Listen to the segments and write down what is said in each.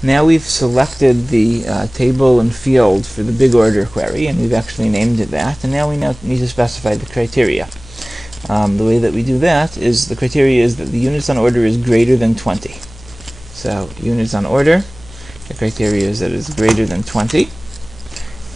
Now we've selected the uh, table and field for the big order query, and we've actually named it that, and now we now need to specify the criteria. Um, the way that we do that is the criteria is that the units on order is greater than 20. So units on order, the criteria is that it's greater than 20,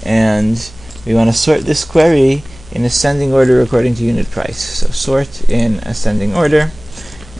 and we want to sort this query in ascending order according to unit price. So sort in ascending order,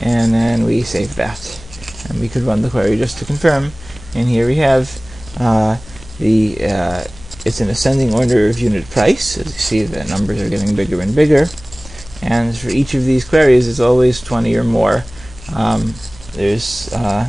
and then we save that. And we could run the query just to confirm. And here we have uh, the uh, it's an ascending order of unit price. As you see, the numbers are getting bigger and bigger. And for each of these queries, it's always 20 or more. Um, there's uh,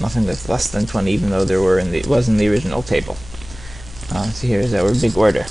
nothing that's less than 20, even though there were in the was in the original table. Uh, so here's our big order.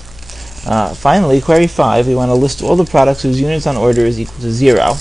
Uh, finally, query 5, we want to list all the products whose units on order is equal to 0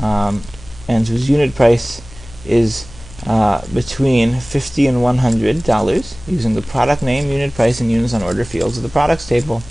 um, and whose unit price is uh, between 50 and 100 dollars using the product name, unit price, and units on order fields of the products table.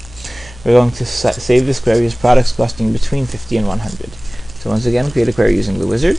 We're going to sa save this query as products costing between 50 and 100. So once again, create a query using the wizard.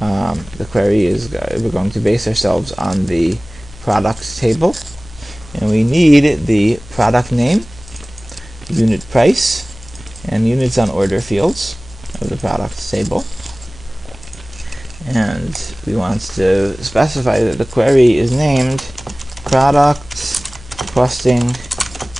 Um, the query is uh, we're going to base ourselves on the products table and we need the product name, unit price, and units on order fields of the products table. And we want to specify that the query is named product costing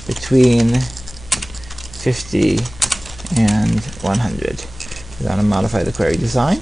between 50 and 100. We want to modify the query design.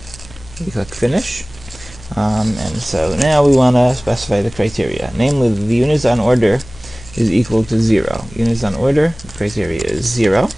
We click finish. Um, and so now we want to specify the criteria. Namely, the units on order is equal to 0. Units on order, the criteria is 0.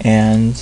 And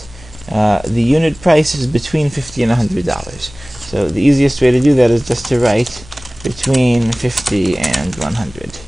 uh, the unit price is between 50 and $100. So the easiest way to do that is just to write between 50 and 100.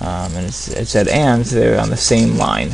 Um, and it's, it said and, so they're on the same line.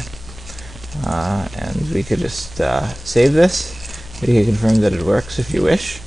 Uh, and we could just uh, save this. We can confirm that it works if you wish.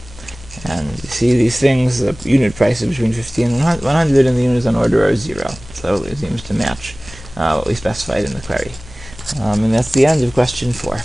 And you see these things, the unit price is between 50 and 100, and the units on order are 0. So it seems to match uh, what we specified in the query. Um, and that's the end of question 4.